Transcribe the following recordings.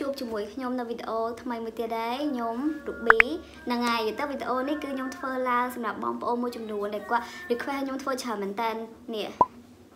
ជួបជាមួយខ្ញុំនៅវីដេអូថ្មីមួយទៀតដែរខ្ញុំ Ruby ហ្នឹងហើយទៅវីដេអូនេះគឺខ្ញុំធ្វើឡើងសម្រាប់បងប្អូនមួយចំនួនដែលគាត់ request ខ្ញុំធ្វើច្រើនមែនតើនេះ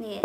នេះ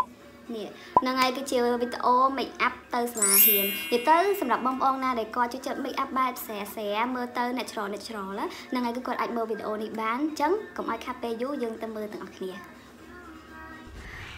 នេះហ្នឹងហើយគឺជាវីដេអូ make up ទៅសាលារៀននិយាយទៅសម្រាប់បងប្អូនណាដែលគាត់ចូលចិត្ត make up បែបស្រាស្រាមើលទៅ natural natural ហ្នឹងហើយគឺគាត់អាចមើលវីដេអូនេះបានអញ្ចឹងកុំឲ្យខាត់ពេលយូរយើងទៅមើលទាំងអស់គ្នា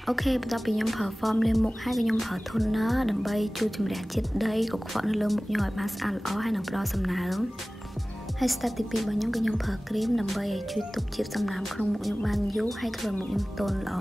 អូខេបន្ទាប់ពីខ្ញុំប្រើ form លាងមុខហើយក៏ខ្ញុំប្រើ toner ដើម្បីជួយជំរះជាតិដីកខ្វក់នៅលើមុខខ្ញុំឲ្យបានស្អាតល្អហើយនឹងផ្ដល់សំណើមហើយ step ទី2របស់ខ្ញុំគឺខ្ញុំប្រើ cream ដើម្បីឲ្យជួយទប់ជាតិសំណើមក្នុងមុខខ្ញុំបានយូរហើយធ្វើមុខខ្ញុំទន់ល្អ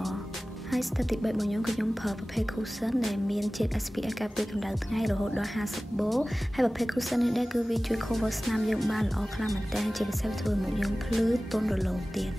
ហើយ step ទី3របស់ខ្ញុំគឺខ្ញុំប្រើប្រភេទ cushion ដែលមានជាតិ SPF ការពារកម្ដៅថ្ងៃរហូតដល់50បូហើយប្រភេទ cushion នេះដែរគឺវាជួយ cover ស្នាមយើងបានល្អខ្លាំងមែនតើជាពិសេសធ្វើមុខយើងភ្លឺទន់រលោងទៀត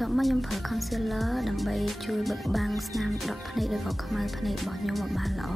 តមកខ្ញុំប្រើ concealer ដើម្បីជួយបិទបាំងស្នាមដក់ភ្នែកឬក៏ខ្មៅភ្នែករបស់ខ្ញុំឲ្យបានល្អ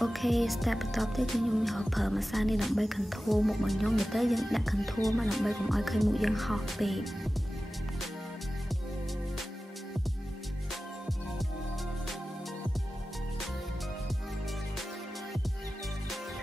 អូខេ step បន្ទាប់ទៀតគឺខ្ញុំយកប្រើម្សៅនេះដើម្បី contour មុខរបស់ខ្ញុំទៅយើងដាក់ contour មកដើម្បីកុំឲ្យឃើញមុខយើងហោះពេក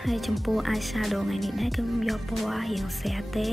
ហើយចំពោះ eye shadow ថ្ងៃនេះដែរគឺខ្ញុំយកពណ៌រៀងស្រាទេ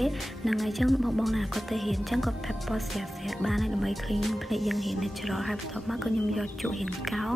នឹងអញ្ចឹងបងបងណាគាត់ទៅរៀនអញ្ចឹងគាត់ផាត់ពណ៌ស្រាស្រាបានហើយដើម្បីឃើញភ្នែកយើងរៀង natural ហើយបន្ទាប់មកក៏ខ្ញុំយកជក់រៀងកោ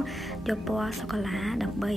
យកពណ៌សូកូឡាដើម្បី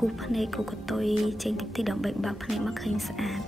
គូសភ្នែកគូកតុយចេញតិចតិចដើម្បីបើកភ្នែកមកឃើញស្អាត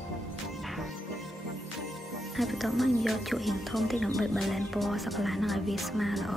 ហើយបន្ទាប់មកខ្ញុំយកជក់រៀងធំតិចដើម្បី balance ពណ៌សូកូឡានឹងឲ្យវាស្មើល្អ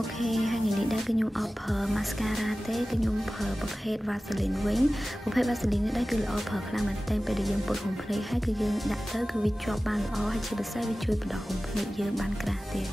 អូខេហើយថ្ងៃនេះដែរគឺខ្ញុំអត់ប្រើ mascara ទេគឺខ្ញុំប្រើប្រភេទ Vaseline វិញប្រភេទ Vaseline នេះដែរគឺល្អប្រើខ្លាំងមែនទែនពេលដែលយើងពុតហុំភ្នែកហើយគឺយើងដាក់ទៅគឺវាជាប់បានល្អហើយជាពិសេសវាជួយបដោះហុំភ្នែកយើងបានក្រាស់ទៀត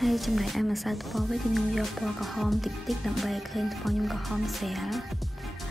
ហើយចំណែកឯម្សៅថ្ពាល់វិញគឺខ្ញុំយកពណ៌ក្រហមតិចតិចដើម្បីឃើញថ្ពាល់ខ្ញុំក្រហមស្រាល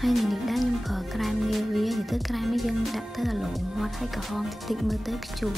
ហើយនេះនេះដែរខ្ញុំប្រើក្រែមលាវានិយាយទៅក្រែមនេះយើងដាក់ទៅអាឡូមាត់ហើយក្រហមតិចតិចមើលទៅខ្ជូត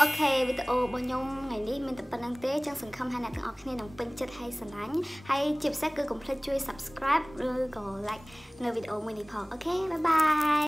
អូខេវីដេអូរបស់ខ្ញុំថ្ងៃនេះមានតែប៉ុណ្្នឹងទេចឹងសង្ឃឹមថាអ្នកទាំងអស់គ្នានឹងពេញចិត្តហើយស្រឡាញ់ហើយជាពិសេសគឺកុំភ្លេចជួយ subscribe ឬក៏ like នៅវីដេអូមួយនេះផងអូខេ bye bye